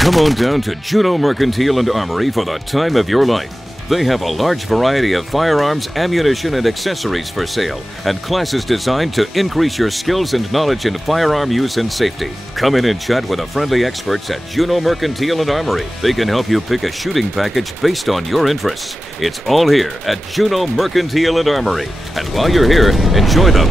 Come on down to Juneau Mercantile and Armory for the time of your life. They have a large variety of firearms, ammunition, and accessories for sale, and classes designed to increase your skills and knowledge in firearm use and safety. Come in and chat with the friendly experts at Juneau Mercantile and Armory. They can help you pick a shooting package based on your interests. It's all here at Juneau Mercantile and Armory. And while you're here, enjoy the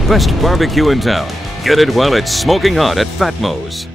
best barbecue in town. Get it while it's smoking hot at Fat Mo's.